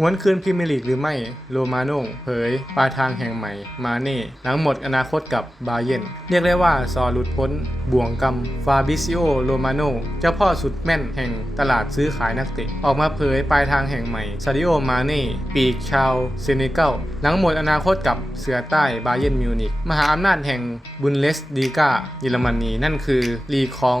หวนคืนพรีเมียร์ลีกหรือไม่ โรมาโน่เผยปลายทางแห่งใหม่ มาเน่หลังหมดอนาคตกับบาเยนเรียกได้ว่าซอหลุดพ้น บ่วงกรรม ฟาบิซิโอ โรมาโน่เจ้าพ่อสุดแม่นแห่งตลาดซื้อขายนักเตะ ออกมาเผยปลายทางแห่งใหม่ ซาดิโอ มาเน่ ปีกชาวเซเนกัลหลังหมดอนาคตกับเสือใต้บาเยนมิวนิกมหาอำนาจแห่งบุนเลสดีกาเยอรมนีนั่นคือลีกของ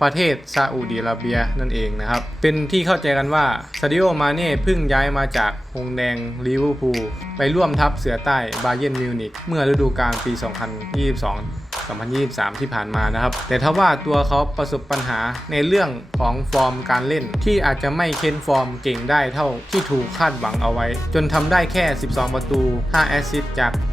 ประเทศซาอุดิอาระเบียนั่นเองนะครับเป็นที่เข้าใจกันว่าซาดิโอ มาเน่เพิ่งย้ายมาจากหงแดงลิเวอร์พูลไปร่วมทัพเสือใต้บาเยร์นมิวนิกเมื่อฤดูกาลปี 2022 2023 ที่ผ่านมานะครับ แต่ถ้าว่าตัวเขาประสบปัญหาในเรื่องของฟอร์มการเล่น ที่อาจจะไม่เค้นฟอร์มเก่งได้เท่าที่ถูกคาดหวังเอาไว้ จนทำได้แค่ 12 ประตู 5 แอสซิสต์จาก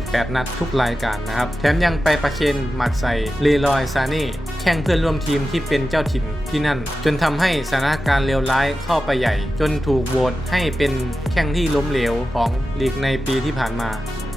18 นัดทุกรายการนะครับ แถมยังไปประเคนหมัดใส่เลรอยซาเน่แข่งเพื่อนร่วมทีมที่เป็นเจ้าถิ่นที่นั่น จนทำให้สถานการณ์เลวร้ายเข้าไปใหญ่ จนถูกโหวตให้เป็นแข่งที่ล้มเหลวของลีกในปีที่ผ่านมา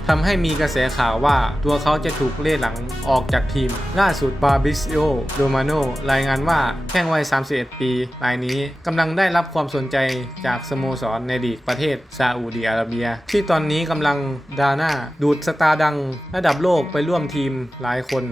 ทำให้มีกระแสข่าวว่าตัวเขาจะถูกเล่หลังออกจากทีม ล่าสุดบาบิซิโอโรมาโนรายงานว่าแข้งวัย 31 ปีรายนี้กำลังได้รับความสนใจจากสโมสรในลีกประเทศซาอุดีอาระเบีย ที่ตอนนี้กำลังดาหน้าดูดสตาร์ดังระดับโลกไปร่วมทีมหลายคน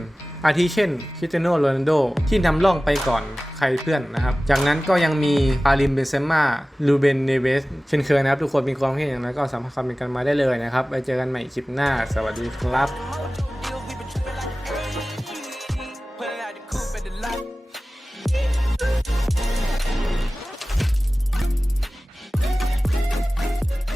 อาทิเช่นคริสเตียโนโรนัลโดที่นำล่องไปก่อนใครเพื่อนนะครับ จากนั้นก็ยังมีปาลิมเบนเซม่าลูเบนเนเวสเช่นเคยนะครับ ทุกคนมีความคิดอย่างนั้นก็สามารถคอมเมนต์กันมาได้เลยนะครับไปเจอกันใหม่คลิปหน้า สวัสดีครับ